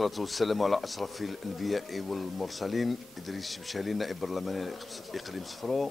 والصلاة والسلام على أشرف الأنبياء والمرسلين إدريس شبشالي نائب برلماني إقليم صفرو.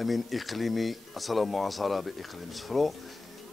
أمين إقليمي أصالة ومعاصرة بإقليم صفرو.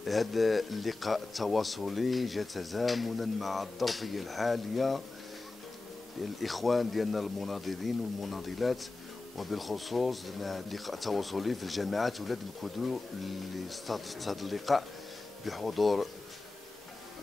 هذا اللقاء التواصلي جاء تزامنا مع الظرفية الحالية الإخوان ديالنا المناضلين والمناضلات. وبالخصوص درنا لقاء تواصلي في الجامعات ولاد مكودو اللي استضفت هذا اللقاء بحضور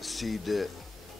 السيد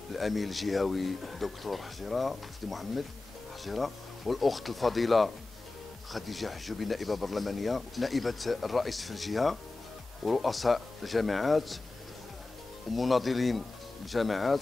الأمين الجهوي دكتور حجيرة سيدي محمد حجيرة والأخت الفضيلة خديجة حجوبي نائبة برلمانية نائبة الرئيس في الجهة ورؤساء الجامعات ومناضلين الجامعات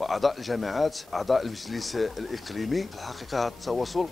وأعضاء الجامعات أعضاء المجلس الإقليمي. الحقيقة هذا التواصل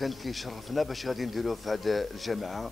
كان كيشرفنا باش غادي نديروه في هذه الجامعة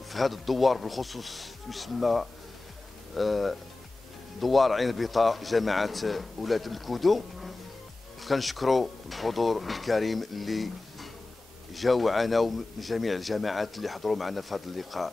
وفي هذا الدوار بالخصوص يسمى آه دوار عين بيطاء جامعة ولاد مكودو كنشكروا الحضور الكريم اللي جاوا عنا من جميع الجامعات اللي حضروا معنا في هذا اللقاء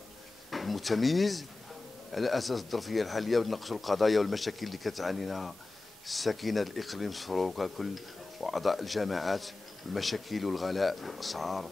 المتميز. على أساس الظرفية الحالية ونناقشوا القضايا والمشاكل اللي كتعانينا الساكنة الإقليم صفرو ككل واعضاء الجامعات المشاكل والغلاء والأسعار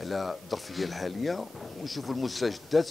على الظرفية الحالية. ونشوفوا المستجدات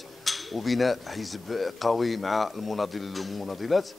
وبناء حزب قوي مع المناضلين والمناضلات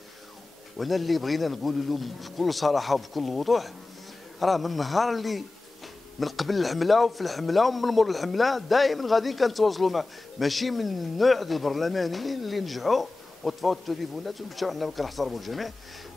وأنا اللي بغينا نقول لهم بكل صراحة وبكل وضوح راه من النهار اللي من قبل الحملة وفي الحملة ومن مور الحملة دائما غادي كنتواصلوا مع ماشي من النوع البرلمانيين اللي نجحوا وطفاو التليفونات ومشاو حنا كنحترموا الجميع.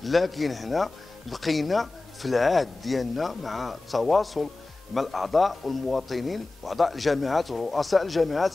لكن حنا بقينا في العهد ديالنا مع التواصل مع الأعضاء والمواطنين وأعضاء الجامعات ورؤساء الجامعات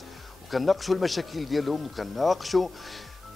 وكناقشوا المشاكل ديالهم وكناقشوا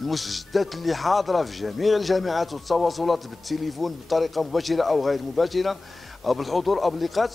المستجدات اللي حاضرة في جميع الجامعات والتواصلات بالتليفون بطريقة مباشرة أو غير مباشرة أو بالحضور أو باللقاءات.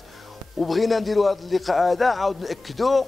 وبغينا نديروا هذا اللقاء هذا عاود نأكدوا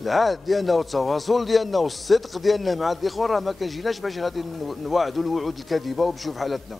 العهد ديالنا والتواصل ديالنا والصدق ديالنا مع الاخوان راه ما كنجيناش باش غادي نواعدوا الوعود الكاذبة وبشوف حالتنا.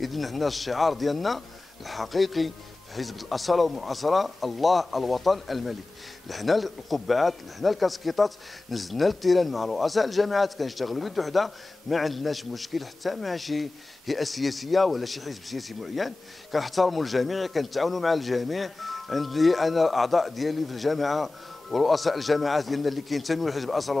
اذا حنا الشعار ديالنا الحقيقي حزب الاصاله والمعاصرة الله الوطن الملك. حنا القبعات حنا الكاسكيطات نزلنا للتيران مع رؤساء الجامعات كنشتغلوا بيد وحده ما عندناش مشكل حتى مع شي هيئة سياسية ولا شي حزب سياسي معين. كنحترموا الجميع كنتعاونوا مع الجميع. عندي أنا الأعضاء ديالي في الجامعة ورؤساء الجامعات ديالنا اللي كينتميوا لحزب الاصاله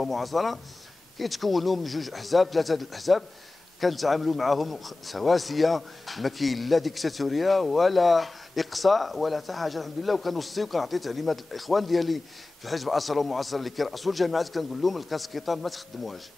والمعاصرة كيتكونوا من جوج أحزاب ثلاثة الأحزاب. كنتعاملوا معهم سواسية ما كاين لا ديكتاتورية ولا إقصاء ولا حتى حاجة الحمد لله. وكنوصي وكنعطي تعليمات الإخوان ديالي في الحزب الاصل والمعاصر اللي كيرأسوا الجامعات كنقول لهم الكاسكيطه ما تخدموهاش.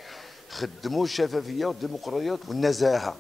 خدموا الشفافية والديمقراطية والنزاهة.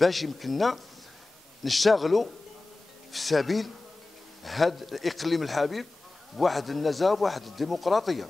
باش يمكننا نشتغلوا في سبيل هذا الإقليم الحبيب بواحد النزاهة وواحد الديمقراطية.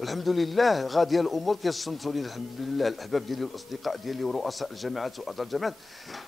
والحمد لله غاديه الأمور كيصنتوا لي الحمد لله. الاحباب ديالي والاصدقاء ديالي ورؤساء الجامعات واعضاء الجامعات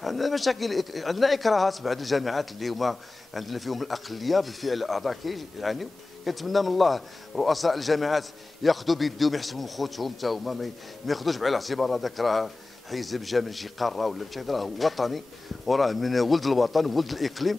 عندنا مشاكل عندنا اكراهات بعض الجامعات اللي هما عندنا فيهم الأقلية بالفعل الأعضاء يعني. كنتمنى من الله رؤساء الجامعات ياخذوا بيديهم يحسبوا خوتهم حتى هما ما ياخذوش بعين الاعتبار هذاك راه حزب جا من شي قارة ولا شي راه وطني وراه من ولد الوطن وولد الإقليم.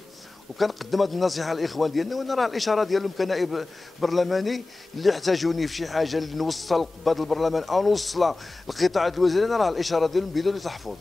وكنقدم هذه النصيحة للاخوان ديالنا وأنا راه الإشارة ديالهم كنائب برلماني اللي احتاجوني في شي حاجة اللي نوصل بهذا البرلمان أو نوصل القطاعات الوزاريه راه الإشارة ديالهم بدون تحفظ.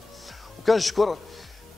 وكنشكر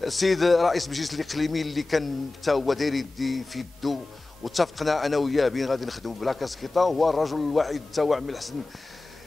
السيد رئيس المجلس الإقليمي اللي كان حتى هو داير يدي في يدو واتفقنا أنا وياه بين غادي نخدموا بلا كاسكيطه هو الرجل الوحيد حتى هو عمي الحسن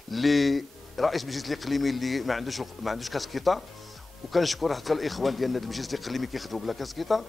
اللي رئيس المجلس الإقليمي اللي ما عندوش ما عندوش كاسكيطه وكنشكر حتى الإخوان ديالنا المجلس الإقليمي كيخدموا بلا كاسكيطه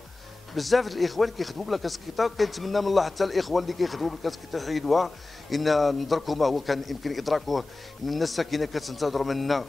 بزاف الاخوان كيخدموا بلا كاسكيطه كنتمنى من الله حتى الاخوان اللي كيخدموا بالكاسكيطة يحيدوها إن ندركوا ما هو كان يمكن إدراكه إن الناس الساكنه كتنتظر منا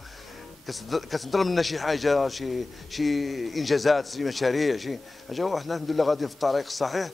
كتنتظر منا شي حاجة شي شي إنجازات شي مشاريع شي حاجة. وحنا الحمد لله غاديين في الطريق الصحيح.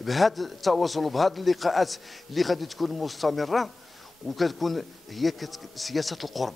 بهذا التواصل وبهذه اللقاءات اللي غادي تكون مستمرة وكتكون هي سياسة القرب.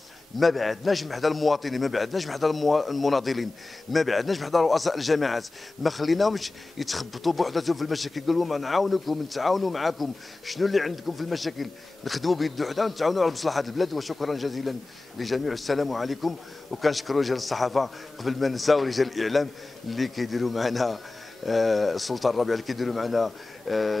ما بعدناش بحدا المواطنين ما بعدناش بحدا المناضلين ما بعدناش بحدا رؤساء الجماعات ما خليناهمش يتخبطوا بوحدتهم في المشاكل. قالوا لهم نعاونكم نتعاونوا معكم شنو اللي عندكم في المشاكل؟ نخدموا بيد وحدة ونتعاونوا على مصلحة البلاد. وشكرا جزيلا لجميع. السلام عليكم. وكنشكروا رجال الصحافة قبل ما ننساو رجال الإعلام اللي كيديروا معنا آه، السلطان الرابع اللي كيديروا معنا آه،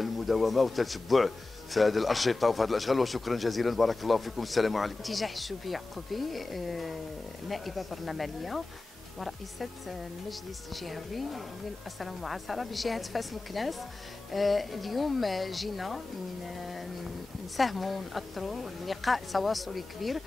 المداومة والتتبع في هذه الانشطه وفي هذه الأشغال وشكرا جزيلا. بارك الله فيكم. السلام عليكم. اتجاه الشوبي يعقوبي آه، نائبة برلمانية ورئيسة المجلس الجهوي للأسرة والمعاصرة بجهة فاس مكناس آه، اليوم جينا نساهموا ونأثروا لقاء تواصلي كبير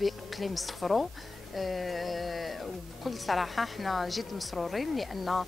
بإقليم صفرو آه، وبكل صراحة إحنا جد مسرورين لأن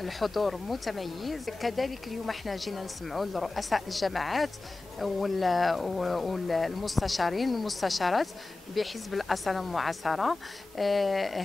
الحضور متميز. كذلك اليوم إحنا جينا نسمعوا لرؤساء الجماعات والمستشارين والمستشارات بحزب الاصاله المعاصرة.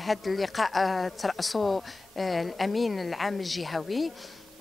هذا اللقاء آه، ترأسه آه، الأمين العام الجهوي.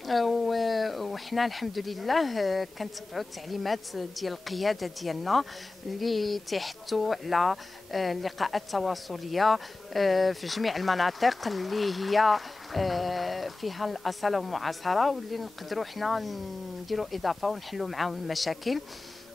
وحنا الحمد لله كنتبعوا التعليمات ديال القيادة ديالنا اللي تيحثوا على اللقاءات التواصليه في جميع المناطق اللي هي فيها الأصالة والمعاصرة واللي نقدروا حنا نديروا إضافة ونحلوا معاهم المشاكل.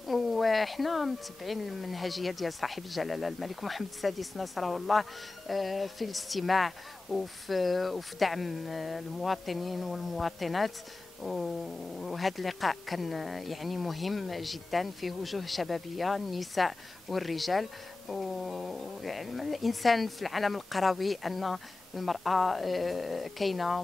وحنا متبعين المنهجية ديال صاحب الجلالة الملك محمد السادس نصره الله آه، في الاستماع وفي وفي دعم المواطنين والمواطنات. وهذا اللقاء كان يعني مهم جدا فيه وجوه شبابية النساء والرجال. ويعني الإنسان في العالم القروي أن المرأة آه، كاينة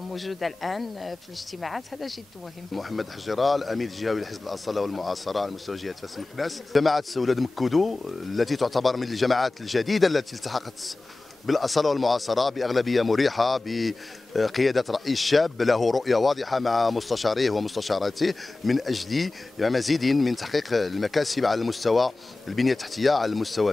موجودة الآن آه، في الاجتماعات هذا جد مهم. محمد حجرة الأمين الجهوي لحزب الأصالة والمعاصرة على مستوى جهة فاس مكناس جماعة ولاد مكودو التي تعتبر من الجماعات الجديدة التي التحقت بالأصالة والمعاصرة بأغلبية مريحة بقيادة رئيس شاب له رؤية واضحة مع مستشاريه ومستشاراته من أجل مزيد من تحقيق المكاسب على المستوى البنية التحتية على مستوى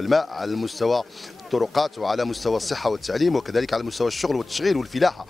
الماء على مستوى الطرقات وعلى مستوى الصحة والتعليم وكذلك على مستوى الشغل والتشغيل والفلاحة.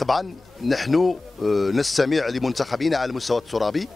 طبعا نحن آه، نستمع لمنتخبين على المستوى الترابي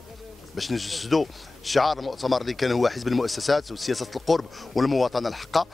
باش نجسدوا شعار المؤتمر اللي كان هو حزب المؤسسات وسياسة القرب والمواطنة الحقة.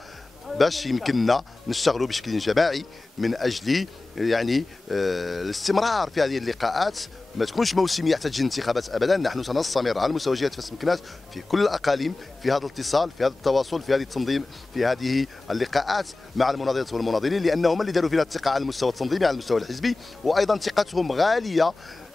باش يمكننا نشتغلوا بشكل جماعي من أجل يعني آه، الاستمرار في هذه اللقاءات. ما تكونش موسمية حتى تجي الانتخابات ابدا. نحن سنستمر على مستوى جهه فاس مكناس في كل الأقاليم في هذا الاتصال في هذا التواصل في هذه التنظيم في هذه اللقاءات مع المناضلين والمناضلين لأنهم اللي داروا فينا الثقة على المستوى التنظيمي على المستوى الحزبي وأيضا ثقتهم غالية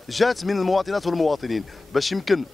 جات من المواطنات والمواطنين. باش يمكن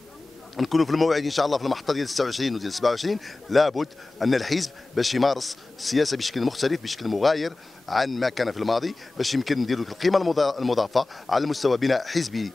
نكونوا في الموعد إن شاء الله في المحطة ديال 26 وديال 27 لابد أن الحزب باش يمارس السياسة بشكل مختلف بشكل مغاير عن ما كان في الماضي باش يمكن نديروا القيمة المضافة على مستوى بناء حزبي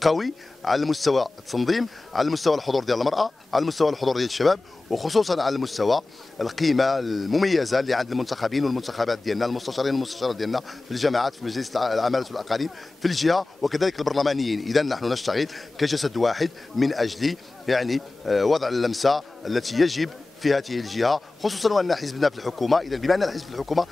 قوي على مستوى التنظيم على مستوى الحضور ديال المرأة على مستوى الحضور ديال الشباب وخصوصا على مستوى القيمة المميزة اللي عند المنتخبين والمنتخبات ديالنا المستشارين والمستشارات ديالنا في الجماعات في مجلس العمالات والأقاليم في الجهة وكذلك البرلمانيين. اذا نحن نشتغل كجسد واحد من أجل يعني آه، وضع اللمسة التي يجب في هذه الجهة خصوصا وأن حزبنا في الحكومة. اذا بما أن الحزب في الحكومة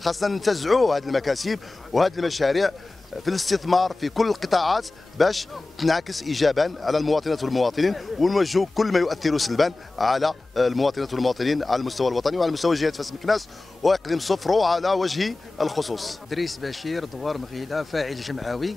خاصنا ننتزعوا هذه المكاسب وهذه المشاريع في الاستثمار في كل القطاعات باش تنعكس ايجابا على المواطنات والمواطنين ونوجهوا كل ما يؤثر سلبا على المواطنات والمواطنين على المستوى الوطني وعلى مستوى جهة فاس مكناس وإقليم صفرو على وجه الخصوص. دريس بشير دوار مغيلة فاعل جمعوي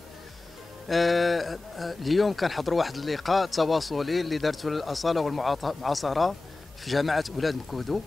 آه اليوم كنحضروا واحد اللقاء تواصلي اللي دارته الاصاله والمعاصرة في جامعة أولاد مكودو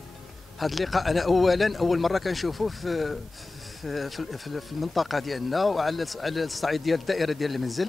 هذا اللقاء أنا اولا أول مرة كنشوفه في, في, في المنطقة ديالنا وعلى على الصعيد ديال الدائرة ديال المنزل.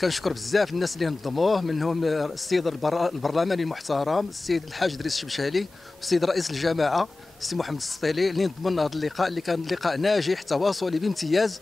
كنشكر بزاف الناس اللي نظموه منهم السيد البرلماني المحترم السيد الحاج دريس الشبشالي والسيد رئيس الجماعة السي محمد السطيلي اللي نضمن هذا اللقاء اللي كان لقاء ناجح تواصلي بامتياز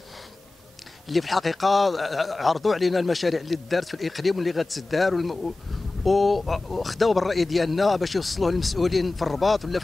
اللي في الحقيقة عرضوا علينا المشاريع اللي دارت في الإقليم واللي غتسدار والم... بالرأي ديالنا باش يوصلوه للمسؤولين في الرباط ولا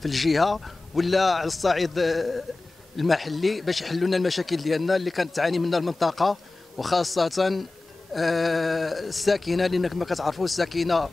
في الجهة ولا على الصعيد المحلي باش يحلوا لنا المشاكل ديالنا اللي كانت تعاني منها المنطقة وخاصة آه، الساكنة لأن كما كتعرفوا الساكنة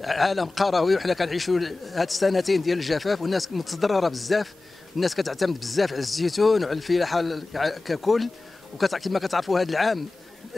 عالم قروي وحنا كنعيشوا هاد السنتين ديال الجفاف والناس متضرره بزاف الناس كتعتمد بزاف على الزيتون وعلى الفلاحة ككل وكما كتعرفوا هذا العام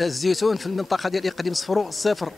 الزيتون في المنطقة ديال اقليم صفرو صفر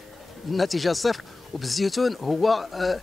النتيجه صفر وبالزيتون هو آه،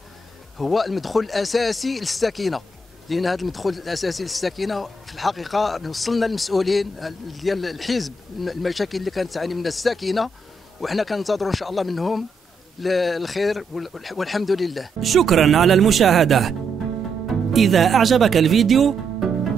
هو المدخول الأساسي للساكنة. لأن هذا المدخول الأساسي للساكنة في الحقيقة وصلنا المسؤولين ديال الحزب المشاكل اللي كانت تعاني منها الساكنة وحنا كننتظروا إن شاء الله منهم الخير والحمد لله. شكرا على المشاهدة. إذا أعجبك الفيديو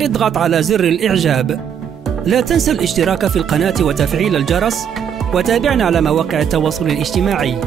اضغط على زر الإعجاب. لا تنسى الاشتراك في القناة وتفعيل الجرس وتابعنا على مواقع التواصل الاجتماعي.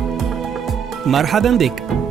مرحبا بك.